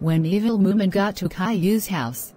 When Evil Moomin got to Caillou's house,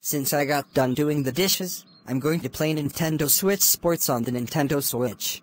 Since I got done doing the dishes, I'm going to play Nintendo Switch Sports on the Nintendo Switch.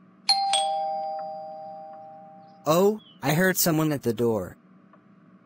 Oh, I heard someone at the door.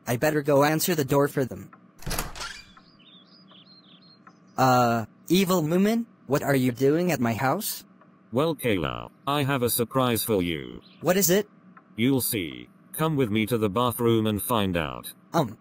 I better go answer the door for them. Uh, Evil Moomin, what are you doing at my house? Well Caillou, I have a surprise for you. What is it? You'll see. Come with me to the bathroom and find out. Um.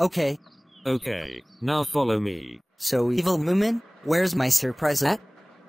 Okay, Okay, now follow me. so Evil Moomin, where's my surprise at?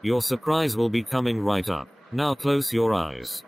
Your surprise will be coming right up. Now close your eyes.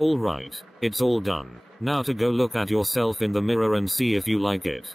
Alright, it's all done. Now to go look at yourself in the mirror and see if you like it.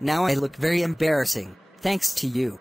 Now I look very embarrassing, thanks to you.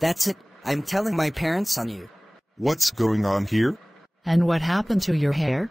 That's it, I'm telling my parents on you. What's going on here? and what happened to your hair?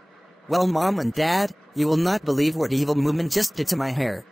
Well, Mom and Dad, you will not believe what Evil Moomin just did to my hair.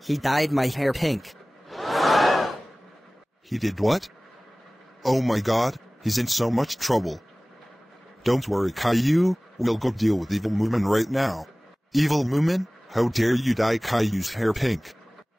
He dyed my hair pink. He did what? Oh my god, he's in so much trouble. Don't worry Caillou, we'll go deal with Evil Moomin right now. Evil Moomin, how dare you dye Caillou's hair pink?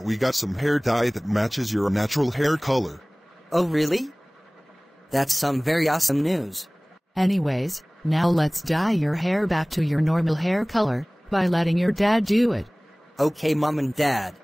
we got some hair dye that matches your natural hair color. Oh, really? That's some very awesome news. Anyways, now let's dye your hair back to your normal hair color, by letting your dad do it. Okay, Mom and Dad.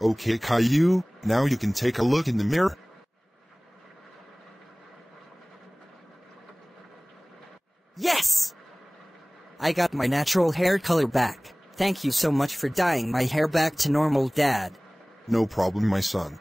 Okay Caillou, now you can take a look in the mirror. Yes! I got my natural hair color back. Thank you so much for dyeing my hair back to normal, Dad. No problem my son.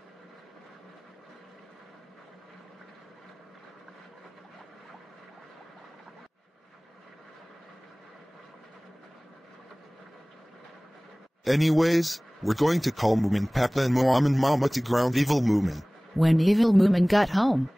Anyways, we're going to call Moomin Papa and Moomin Mama to ground Evil Moomin. When Evil Moomin got home,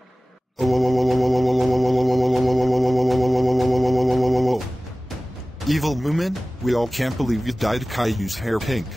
Evil Moomin, we all can't believe you dyed Caillou's hair pink.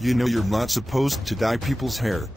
You know you're not supposed to dye people's hair.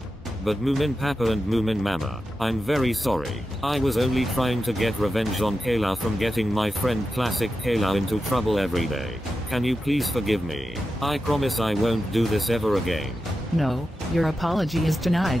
But Moomin Papa and Moomin Mama, I'm very sorry. I was only trying to get revenge on Caillou from getting my friend Classic Caillou into trouble every day. Can you please forgive me? I promise I won't do this ever again. no, your apology is denied.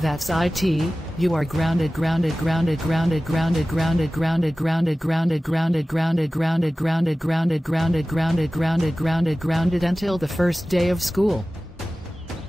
That's IT, you are grounded grounded grounded grounded grounded grounded grounded grounded grounded grounded grounded grounded grounded grounded grounded grounded grounded grounded grounded until the first day of school.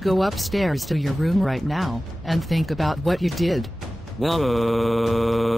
Go upstairs to your room right now, and think about what you did. Whoa.